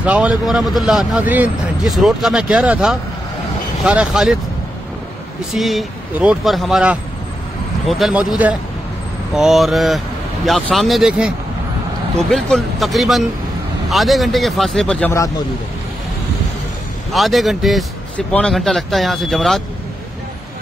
السلام علیکم ورحمۃ اللہ. ناظرین، جس روڈ کا میں کہہ رہا تھا، شارع خالد، اسی روڈ پر ہمارا ہوٹل موجود ہے۔ اور یہ آپ سامنے دیکھیں تو بالکل تقریباً آدھے گھنٹے کے فاصلے پر جمرات موجود ہے آدھے گھنٹے سے پونا گھنٹہ لگتا ہے یہاں سے جمرات۔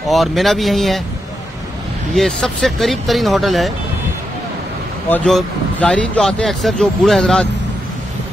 اور مینا بھی یہیں ہے۔ یہ سب سے قریب ترین ہوٹل ہے۔ اور جو زائرین جو آتے ہیں، اکثر جو بوڑھے حضرات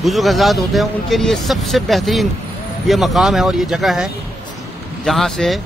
بزرگ حضرات ہوتے ہیں، ان کے لیے سب سے بہترین یہ مقام ہے اور یہ جگہ ہے جہاں سے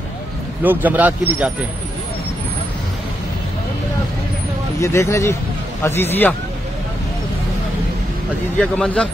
لوگ جمرات کے لیے جاتے ہیں۔ یہ دیکھ لیں جی عزیزیہ۔ عزیزیہ کا منظر۔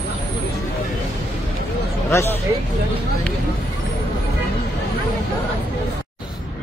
رش۔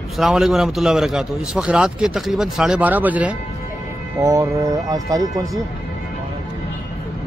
السلام علیکم ورحمۃ اللہ وبرکاتہ۔ اس وقت رات کے تقریباً ساڑھے بارہ بج رہے ہیں اور آج تاریخ کون سی ہے؟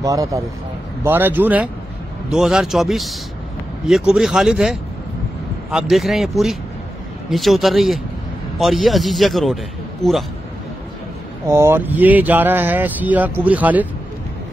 بارہ تاریخ۔ بارہ جون ہے، دو ہزار چوبیس۔ یہ کبری خالد ہے۔ آپ دیکھ رہے ہیں یہ پوری۔ نیچے اتر رہی ہے۔ اور یہ عزیزیہ کا روڈ ہے، پورا۔ اور یہ جا رہا ہے سیرا کبری خالد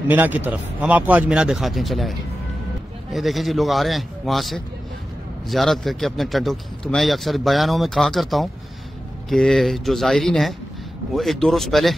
مینا کی طرف۔ ہم آپ کو آج مینا دکھاتے ہیں، چلے آئے۔ یہ دیکھیں جی لوگ آ رہے ہیں وہاں سے۔ زیارت کر کے اپنے ٹنڈوں کی۔ تو میں یہ اکثر بیانوں میں کہا کرتا ہوں کہ جو زائرین ہیں، وہ ایک دو روز پہلے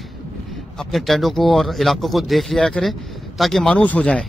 اپنے ٹینڈوں کو اور علاقوں کو دیکھ لیا کریں۔ تاکہ مانوس ہو جائیں۔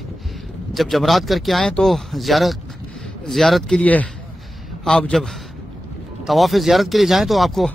جب جمرات کر کے آئیں تو زیارت زیارت کے لیے آپ جب طواف زیارت کے لیے جائیں تو آپ کو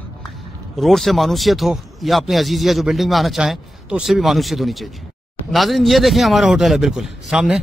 روڈ سے مانوسیت ہو یا اپنے عزیز یا جو بلڈنگ میں آنا چاہیں تو اس سے بھی مانوسیت ہونی چاہیے۔ ناظرین، یہ دیکھیں ہمارا ہوٹل ہے، بالکل سامنے۔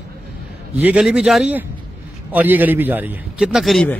یہ گلی بھی جا رہی ہے اور یہ گلی بھی جا رہی ہے۔ کتنا قریب ہے۔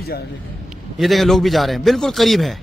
یہ دیکھیں، لوگ بھی جا رہے ہیں۔ بالکل قریب ہے۔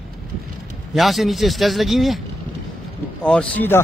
یہاں سے نیچے اسٹیج لگی ہوئی ہے اور سیدھا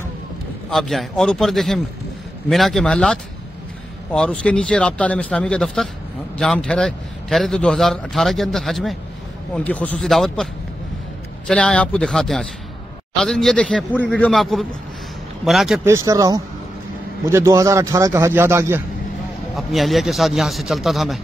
آپ جائیں۔ اور اوپر دیکھیں مینا کے محلات اور اس کے نیچے رابطہ عالم اسلامی کا دفتر، جہاں ہم ٹھہرے ٹھہرے تھے دو ہزار اٹھارہ کے اندر، حج میں، ان کی خصوصی دعوت پر۔ چلے آئیں، آپ کو دکھاتے ہیں آج۔ ناظرین یہ دیکھیں، پوری ویڈیو میں آپ کو بنا کے پیش کر رہا ہوں۔ مجھے دو ہزار اٹھارہ کا حج یاد آ گیا۔ اپنی اہلیہ کے ساتھ یہاں سے چلتا تھا میں۔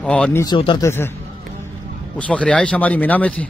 اور نیچے اترتے تھے۔ اس وقت رہائش ہماری مینا میں تھی،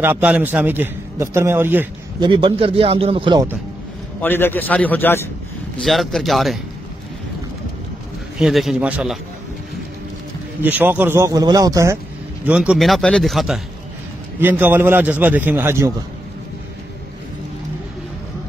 رابطہ عالم اسلامی کے دفتر میں۔ اور یہ یہ بھی بند کر دیا، عام دنوں میں کھلا ہوتا ہے۔ اور یہ دیکھیں ساری حجاج زیارت کر کے آ رہے ہیں۔ یہ دیکھیں جی ماشاءاللہ۔ یہ شوق اور ذوق ولولہ ہوتا ہے جو ان کو مینا پہلے دکھاتا ہے۔ یہ ان کا ولولہ جذبہ دیکھیں حاجیوں کا۔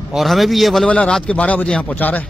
اور ہمیں بھی یہ ولولہ رات کے بارہ بجے یہاں پہنچا رہا ہے۔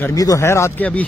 گرمی تو ہے رات کے، ابھی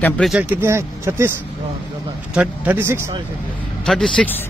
ٹیمپریچر کتنے ہیں؟ چھتیس؟ Thirty six? Thirty six.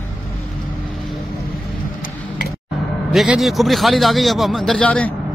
دیکھیں جی کبری خالد آ گئی، اب ہم اندر جا رہے ہیں۔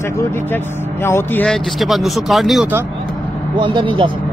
سیکورٹی چیکس یہاں ہوتی ہے، جس کے پاس نسخ کارڈ نہیں ہوتا، وہ اندر نہیں جا سکتا۔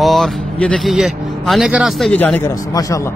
اور یہ دیکھیں یہ آنے کا راستہ، یہ جانے کا راستہ۔ ماشاء اللہ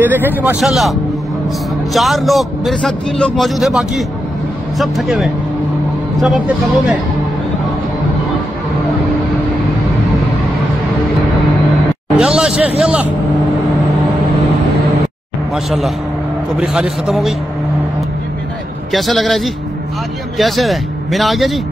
یہ دیکھیں کہ ماشاء اللہ چار لوگ، میرے ساتھ تین لوگ موجود ہیں، باقی سب تھکے ہوئے ہیں۔ سب اپنے کمروں میں یاللہ شیخ یاللہ ماشاء اللہ کبری خالد ختم ہو گئی۔ کیسا لگ رہا ہے جی؟ کیسے رہے؟ مینا آ گیا جی؟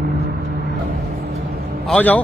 آؤ جاؤ۔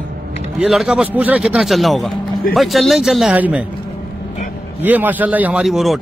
یہ لڑکا بس پوچھ رہا ہے کتنا چلنا ہوگا۔ بھائی چلنا ہی چلنا ہے حج میں۔ یہ ماشاءاللہ یہ ہماری وہ روڈ۔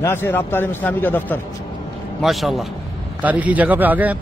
یہاں سے رابطہ عالم اسلامی کا دفتر۔ ماشاءاللہ۔ تاریخی جگہ پہ آ گئے۔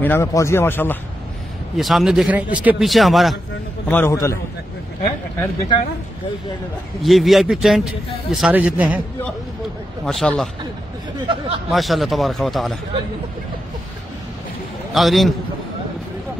مینا میں پہنچ گیا ماشاءاللہ۔ یہ سامنے دیکھ رہے ہیں۔ اس کے پیچھے ہمارا ہمارا ہوٹل ہے۔ یہ وی آئی پی ٹینٹ، یہ سارے جتنے ہیں، ماشاءاللہ ماشاءاللہ تبارک و تعالی۔ ناظرین،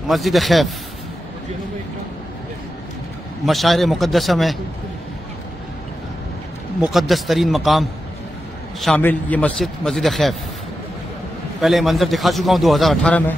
مسجد خیف، مشاعر مقدسہ میں مقدس ترین مقام شامل یہ مسجد مسجد خیف۔ پہلے منظر دکھا چکا ہوں دو ہزار اٹھارہ میں۔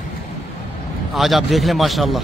آج آپ دیکھ لیں، ماشاءاللہ۔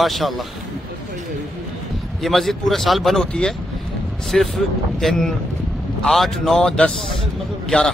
ماشاءاللہ۔ یہ مسجد پورے سال بند ہوتی ہے، صرف ان آٹھ، نو، دس، گیارہ۔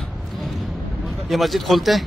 یہ مسجد کھولتے ہیں۔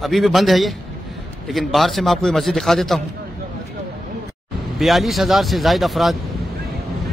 ابھی بھی بند ہے یہ، لیکن باہر سے میں آپ کو یہ مسجد دکھا دیتا ہوں۔ بیالیس ہزار سے زائد افراد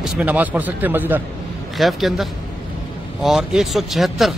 اس میں نماز پڑھ سکتے ہیں مسجد خیف کے اندر، اور ایک سو چھہتر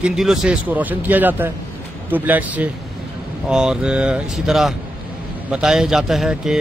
کن دلوں سے اس کو روشن کیا جاتا ہے، ٹیوب لائٹ سے۔ اور اسی طرح بتایا جاتا ہے کہ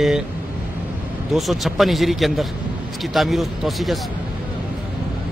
دو سو چھپن ہجری کے اندر اس کی تعمیر و توسیع کا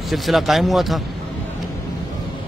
سلسلہ قائم ہوا تھا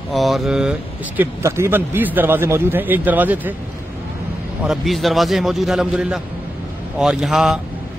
اور اس کے تقریباً بیس دروازے موجود ہیں، ایک دروازے تھے اور اب بیس دروازے موجود ہیں الحمدللہ اور یہاں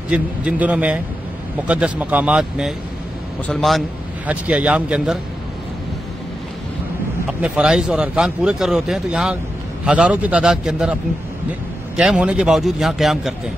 جن جن دنوں میں مقدس مقامات میں مسلمان حج کے ایام کے اندر اپنے فرائض اور ارکان پورے کر رہے ہوتے ہیں تو یہاں ہزاروں کی تعداد کے اندر اپنے قیم ہونے کے باوجود یہاں قیام کرتے ہیں۔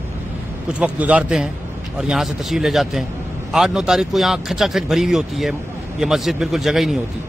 کچھ وقت گزارتے ہیں۔ اور یہاں سے تشریف لے جاتے ہیں۔ آٹھ نو تاریخ کو یہاں کھچا کھچ بھری ہوئی ہوتی ہے۔ یہ مسجد بالکل جگہ ہی نہیں ہوتی۔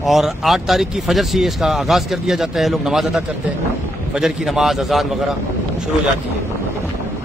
اور آٹھ تاریخ کی فجر سے اس کا آغاز کر دیا جاتا ہے۔ لوگ نماز ادا کرتے ہیں۔ فجر کی نماز، اذان وغیرہ شروع ہو جاتی ہے۔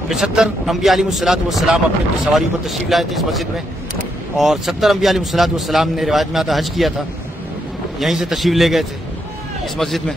پچہتر انبیاء علیہ الصلاۃ والسلام اپنی اپنی سواریوں پر تشریف لائے تھے اس مسجد میں۔ اور ستر انبیاء علیہ الصلاۃ والسلام نے روایت میں آتا حج کیا تھا۔ یہیں سے تشریف لے گئے تھے اس مسجد میں۔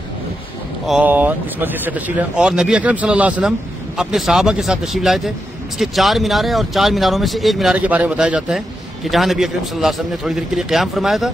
اور اس مسجد سے تشریف لے اور نبی اکرم صلی اللہ علیہ وسلم اپنے صحابہ کے ساتھ تشریف لائے تھے۔ اس کے چار مینارے اور چار میناروں میں سے ایک مینارے کے بارے میں بتایا جاتا ہے کہ جہاں نبی اکرم صلی اللہ علیہ وسلم نے تھوڑی دیر کے لیے قیام فرمایا تھا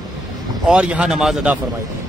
اور یہاں نماز ادا فرمائی تھی۔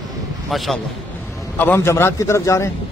ماشاء اللہ اب ہم جمرات کی طرف جا رہے ہیں۔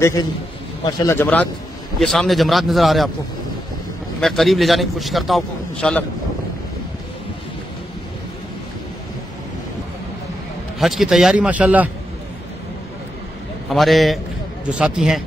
دیکھیں جی ماشاء اللہ جمرات، یہ سامنے جمرات نظر آ رہے ہیں آپ کو۔ میں قریب لے جانے کی کوشش کرتا ہوں ان شاء اللہ حج کی تیاری ماشاء اللہ ہمارے جو ساتھی ہیں،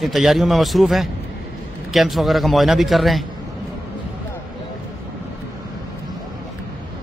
ان تیاریوں میں مصروف ہیں۔ کیمپس وغیرہ کا معائنہ بھی کر رہے ہیں۔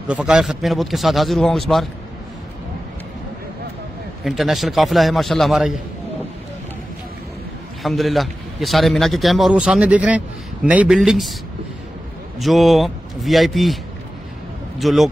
رفقائے ختم نبوت کے ساتھ حاضر ہوا ہوں اس بار۔ انٹرنیشنل قافلہ ہے، ماشاءاللہ ہمارا یہ۔ الحمدللہ، یہ سارے مینا کے کیمپ اور وہ سامنے دیکھ رہے ہیں۔ نئی بلڈنگز جو وی آئی پی جو لوگ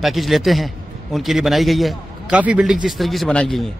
پیکج لیتے ہیں، ان کے لیے بنائی گئی ہے۔ کافی بلڈنگز اس طریقے سے بنائی گئی ہیں۔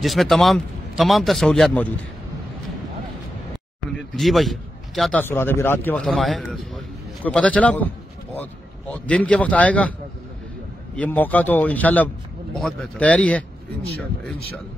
جس میں تمام تمام تر سہولیات موجود ہیں۔ جی بھائی کیا تاثرات ابھی رات کے وقت ہم آئے کوئی پتہ چلا آپ کو؟ دن کے وقت آئے گا۔ یہ موقع تو انشاءاللہ بہت بہتر۔ تیاری ہے۔ انشاءاللہ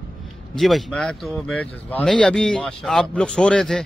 جی بھائی۔ میں تو میرے جذبات نہیں ابھی آپ لوگ سو رہے تھے۔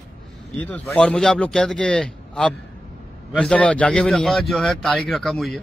یہ اور مجھے آپ لوگ کہتے کہ آپ جاگے ہوئے نہیں ہیں۔ جو ہے تاریخ رقم ہوئی ہے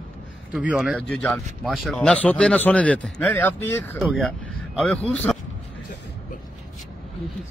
تو بھی ہونے جو جان ماشاء اللہ نہ سوتے نہ سونے دیتے۔ نہیں نہیں اپنی ایک ہو گیا۔ اب یہ خوب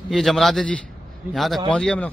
یہ جمرات ہے جی یہاں تک پہنچ گئے ہم لوگ۔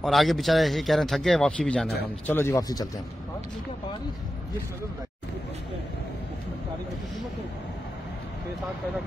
اور آگے بےچارے یہ کہہ رہے ہیں تھک گئے، واپسی بھی جانا ہے ہم۔ چلو جی واپسی چلتے ہیں۔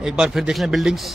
ایک بار پھر دیکھ لیں بلڈنگس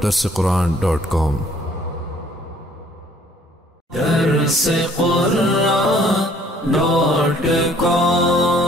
www.dasquran.com درس قرآن ڈاٹ کام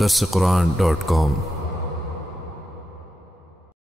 دس قرآن ڈاٹ کام